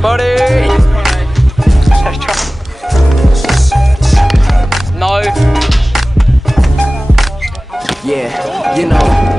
Buddy. No. Yeah, you know.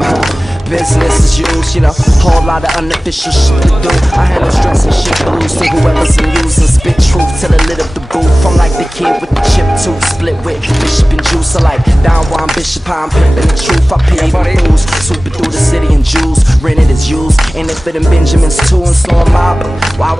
Business is used, you know, whole lot of unofficial shit to do. I handle stress and shit blues, single whoever's in use and spit truth till it lit up the booth. I'm like the kid with the chip tooth, split with Bishop and Juice. I like down where I'm Bishop, I'm pimping the truth. I pay my dues, swooping through the city in jewels, rented is used. And it fit in Benjamins too and slowing my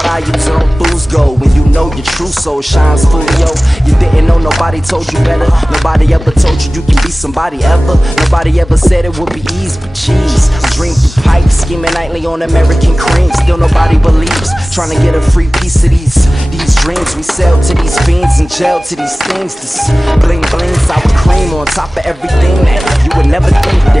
up, why would I on fools go when you know your true soul shines fully, yo? You didn't know nobody told you better. Nobody ever told you you can be somebody ever. Nobody ever said it would be easy, but cheese. Dream through pipes, scheming nightly on American cream. Still nobody believes. Trying to get a free piece of these these dreams we sell to these fiends and jail to these things. This bling bling sour cream on top of everything that you would never think they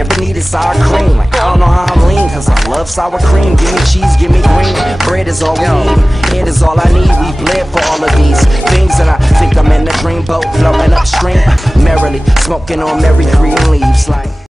ever needed sour cream. Like I don't know how I'm lean, cause I love sour cream. Give me cheese, give me green. Bread is all we need. Is all I need. We bled for all of these things, and I think I'm in a dream boat floating upstream, merrily smoking on merry green leaves. Like.